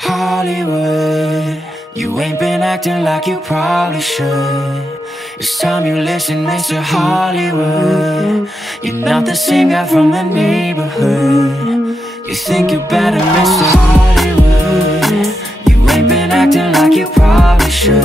Hollywood, you ain't been acting like you probably should. It's time you listen, Mr. Hollywood. You're not the same guy from the neighborhood. You think you're better, Mr. Hollywood. You ain't been acting like you probably should.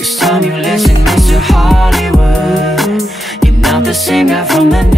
It's time you listen, Mr. Hollywood. You're not the same guy from the neighborhood.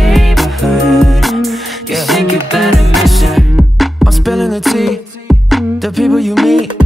The people you meet.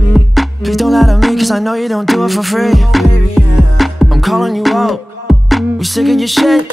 Please don't lie to me Cause I know you don't do it for free. I'm calling you out. We sick of your shit.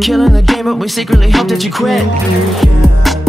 Killing the game but we secretly hope that you quit.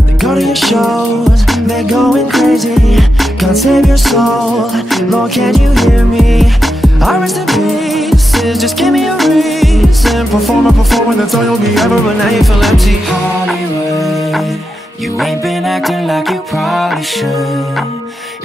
They go to your shows They're going crazy. God save your soul. Lord can you hear me? I rest in pieces Just give me a reason. Perform, I perform and that's all you'll be ever But now you feel empty. Hollywood You ain't been acting like you probably should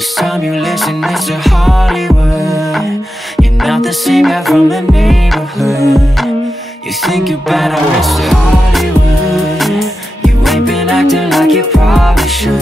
It's time you listen, it's Mr. Hollywood You're not the same guy from the neighborhood You think you're better, Mr. Hollywood You ain't been acting like you probably should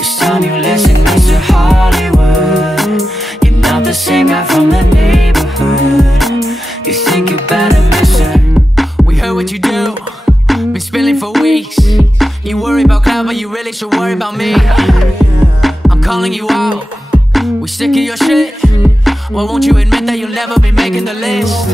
It's time you listen, Mr. Hollywood You're not the same guy from the neighborhood You think you're better, Mr. We heard what you do, been spilling for weeks. You worry about cloud, but you really should worry about me. I'm calling you out, we sick of your shit. Why won't you admit that you'll never be making the list?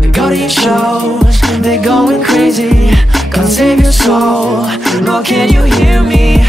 They go to your shows, they're going crazy. God save your soul, Lord, can you hear me?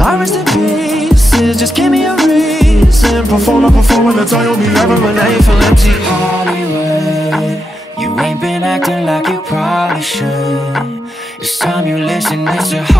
I rest in pieces, just give me a reason. Perform, I perform, and you'll be ever. But now you feel empty. Hollywood You ain't been acting like you probably should It's time you listen, You're not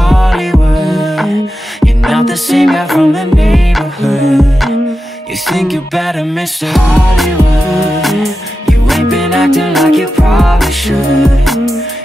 the same guy from the neighborhood You think you're better, Mr. Hollywood You ain't been acting like you probably should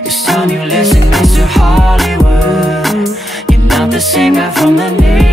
It's time you listen, Mr. Hollywood You're not the same guy from the neighborhood